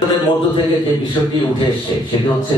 তাদের মধ্য থেকে যে বিষয়টি উঠে এসছে সেটা হচ্ছে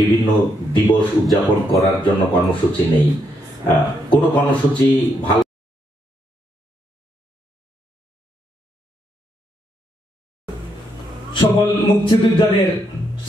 বিভিন্ন দিবস উদযাপন করার জন্য কর্মসূচি নেই। কোনো কর্মসূচি ভালো সকল মুক্তিযোদ্ধাদের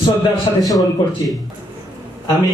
শ্রদ্ধার সাথে স্মরণ করছি। আমি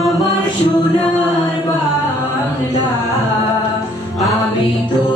আমার সোনার বাংলা আমি তোমায়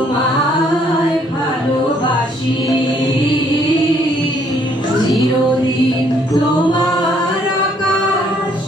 তোমার আকাশ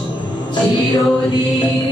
চিরদিন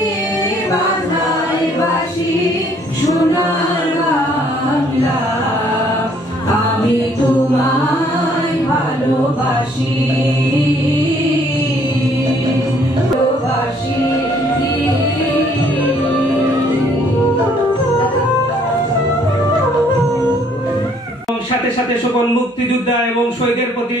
সকল মুক্তিযোদ্ধা এবং শহীদের প্রতি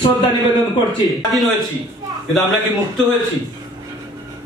শ্রদ্ধা নিবেদন করছি। স্বাধীন হয়েছি কিন্তু আমরা কি মুক্ত হয়েছি?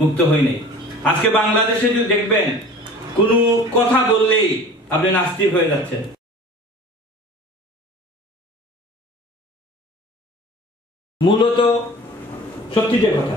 মুক্ত হইনি। আজকে বাংলাদেশে যদি দেখবেন কোনো কথা বললেই আপনি নাস্তিক হয়ে যাচ্ছেন। মূলত সত্যি যে কথা।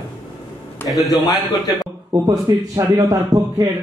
একটা জমায়েত করতে উপস্থিত স্বাধীনতার পক্ষের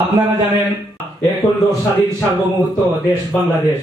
আপনারা জানেন একন্ড স্বাধীন সার্বভৌমত্ব দেশ বাংলাদেশ।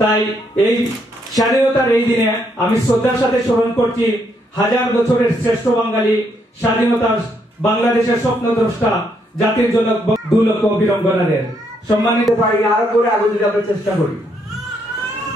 তাই এই স্বাধীনতার এই দিনে আমি শ্রদ্ধার সাথে স্মরণ করছি হাজার বছরের শ্রেষ্ঠ বাঙালি, স্বাধীনতার বাংলাদেশের স্বপ্নদ্রষ্টা, জাতির জনক দু লক্ষ বীরঙ্গনাদের। সম্মানিত পারি আরও করে আগুন যাবার চেষ্টা করি।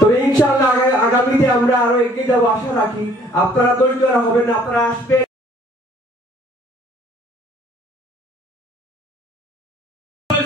তবে ইনশাআল্লাহ আগা- আগামীতে আমরা আরও এগিয়ে যাব, আশা রাখি। আপনারা দরিদ্র হবেন আপনারা আসবেন।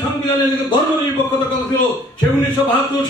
সংবিধানের দিকে ধর্ম নিরপেক্ষতা কথা ছিল সে উনিশশো বাহাত্তর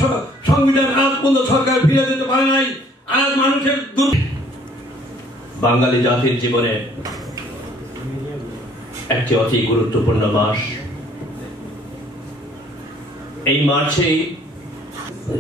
সংবিধান আজ পর্যন্ত সরকার ফিরে যেতে পারে নাই। আজ মানুষের দুর বাঙালি জাতির জীবনে একটি অতি গুরুত্বপূর্ণ মাস। এই মার্চেই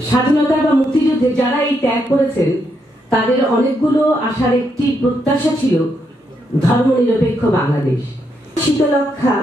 স্বাধীনতা বা মুক্তিযুদ্ধে যারা এই ত্যাগ করেছেন তাদের অনেকগুলো আশার একটি প্রত্যাশা ছিল ধর্মনিরপেক্ষ বাংলাদেশ। শীতলক্ষা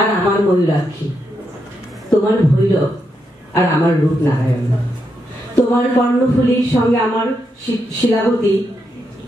আর আমার ময়ূরাক্ষী তোমার ভৈরব। আর আমার রূপনারায়ণ তোমার কর্ণফুলীর সঙ্গে আমার শিলাবতী,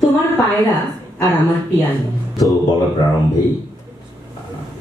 তোমার পায়রা আর আমার পিয়ানো। তো বলার প্রারম্ভেই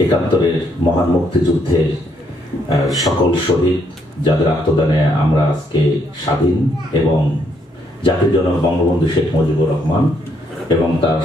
একাত্তরের মহান মুক্তিযুদ্ধের সকল শহীদ যাদের আত্মদানে আমরা আজকে স্বাধীন এবং জাতির জনক বঙ্গবন্ধু শেখ মুজিবুর রহমান এবং তার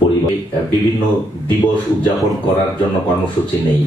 পরিবার বিভিন্ন দিবস উদযাপন করার জন্য কর্মসূচি নেই।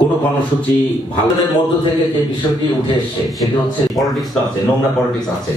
কোনো কর্মসূচি ভালোদের মধ্য থেকে যে বিষয়টি উঠে এসছে সেটা হচ্ছে পলিটিক্স তো আছে নোংরা পলিটিক্স আছে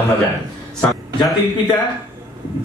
আমরা জানি। জাতির পিতা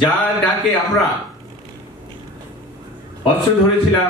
যার ডাকে আমরা অস্ত্র ধরেছিলাম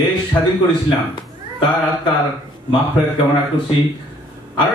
দেশ স্বাধীন করেছিলাম তার আত্মার মাফের কামনা করছি। আরও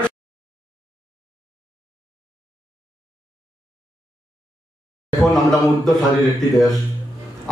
এখন আমরা মধ্যসারীর একটি দেশ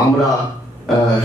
আমরা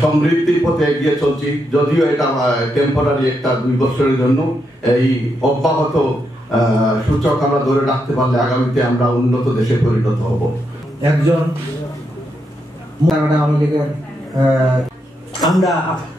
সমৃদ্ধির পথে এগিয়ে চলছি। যদিও এটা টেম্পোরারি একটা দুই বছরের জন্য এই অব্যাহত আহ, সূচক আমরা ধরে রাখতে পারলে আগামীতে আমরা উন্নত দেশে পরিণত হব। একজন আওয়ামী লীগের আহ, আমরা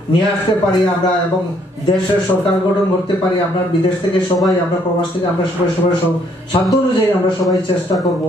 নিয়ে আসতে পারি আমরা এবং দেশের সরকার গঠন করতে পারি আমরা বিদেশ থেকে সবাই আমরা প্রবাস থেকে আমরা সবাই সবাই সব সাধ্য অনুযায়ী আমরা সবাই চেষ্টা করব।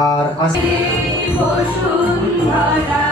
আর আজ বসুন্ধরা